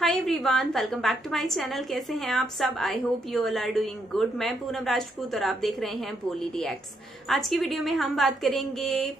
Hi everyone welcome back to my channel कैसे हैं आप सब? I hope you all are doing good मैं पूनम राजपूत और आप देख रहे हैं बोली रिएक्ट्स आज की वीडियो में हम बात करेंगे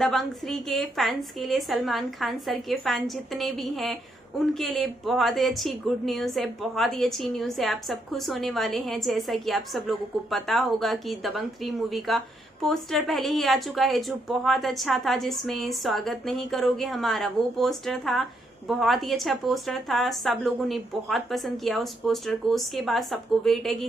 दबंग थ्री के फैंस के लिए, सलमान खान सर के फ़ैन जितने भी हैं, उनके लिए बहुत ही अच्छी गुड न्यूज़ है, बहुत ही अच्छी न्यूज़ है। आप सब खुश होने वाले हैं, जैसा कि आप सब लोगों को पता होगा कि दबंग थ्री मूवी का पोस्टर पहले ही आ चुका है, जो बहुत अच्छा था, जिसमें स्वागत नहीं करोगे, हमारा वो पोस्टर था। बहुत ही अच्छा पोस्टर था, सब लोगों ने बहुत पसंद किया उस पोस्टर को। उसके बाद सबको वेट है कि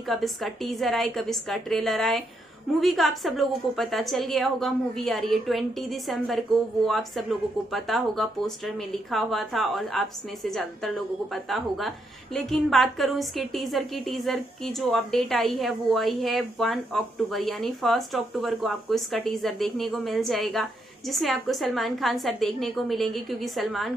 कब इसका टीजर आए, कब इसका ट्रेलर आए। मूवी का आप सब लोगों को पता चल गया होगा, मूवी आ रही है ट्वेंटी दिसंबर को, वो आप सब लोगों को पता होगा, पोस्टर में लिखा हुआ था और आप में से ज़्यादातर लोगों को पता होगा। लेकिन बात करूँ इसके टीजर की टीजर की जो अपडेट आई है, वो आई है वन अक्टूबर, यानी फ़र्स्ट अक्टूबर को आपको इसका टीजर देखने को मिल जाएगा, जिसमें आपको सलमान खान सर देखने को मिलेंगे, क्योंकि सलमान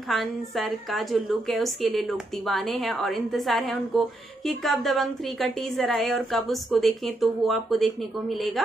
खान सर का जो लुक है, उसके लिए लोग दीवाने हैं और इंतज़ार है उनको कि कब दबंग थ्री का टीजर आए और कब उसको देखें तो वो आपको देखने को मिलेगा।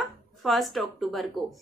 फ़र्स्ट अक्टूबर को।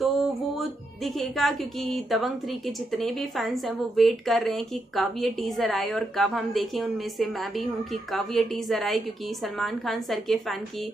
तो वो दिखेगा क्योंकि दबंग थ्री के जितने भी फैंस हैं, वो वेट कर रहे हैं कि कब ये टीजर आए और कब हम देखें उनमें से। मैं भी हूँ कि कब ये टीजर आए क्योंकि सलमान खान सर के फ़ैन की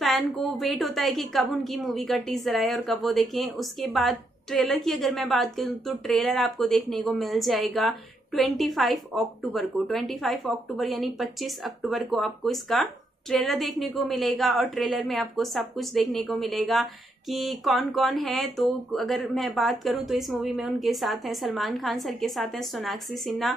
फ़ैन को वेट होता है कि कब उनकी मूवी का टीजर आए और कब वो देखें। उसके बाद ट्रेलर की अगर मैं बात करूँ तो ट्रेलर आपको देखने को मिल जाएगा 25 अक्टूबर को। 25 अक्टूबर यानी 25 अक्टूबर को आपको इसका ट्रेलर देखने को मिलेगा और ट्रेलर में आपको सब कुछ देखने को मिलेगा कि कौन कौन है। तो अगर मैं बात करूँ तो इस मूवी में उनके साथ हैं, सलमान खान सर के साथ हैं, सोनाक्षी सिन्हा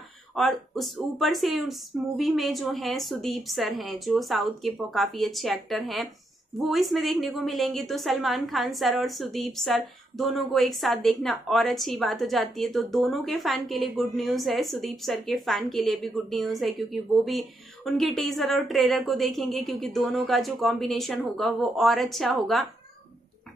और उस ऊपर से उस मूवी में जो हैं, सुदीप सर हैं, जो साउथ के काफ़ी अच्छे एक्टर हैं। वो इसमें देखने को मिलेंगे तो सलमान खान सर और सुदीप सर दोनों को एक साथ देखना और अच्छी बात हो जाती है। तो दोनों के फ़ैन के लिए गुड न्यूज़ है, सुदीप सर के फ़ैन के लिए भी गुड न्यूज़ है, क्योंकि वो भी उनके टीजर और ट्रेलर को देखेंगे, क्योंकि दोनों का जो कॉम्बिनेशन होगा वो और अच्छा होगा।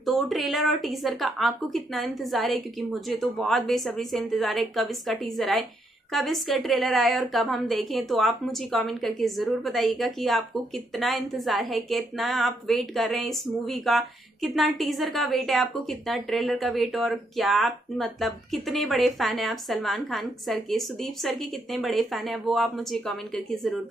तो ट्रेलर और टीजर का आपको कितना इंतज़ार है? क्योंकि मुझे तो बहुत बेसब्री से इंतज़ार है कब इसका टीजर आए। कब इसका ट्रेलर आए और कब हम देखें तो आप मुझे कमेंट करके ज़रूर बताइएगा कि आपको कितना इंतज़ार है, कितना आप वेट कर रहे हैं इस मूवी का, कितना टीजर का वेट है आपको, कितना ट्रेलर का वेट और क्या मतलब कितने बड़े फ़ैन है आप, सलमान खान सर के, सुदीप सर के कितने बड़े फ़ैन है, वो आप मुझे कॉमेंट करके ज़रूर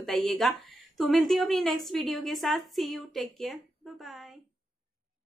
बताइएगा। तो मिलती हूँ अपनी नेक्स्ट वीडियो के साथ। See you take care bye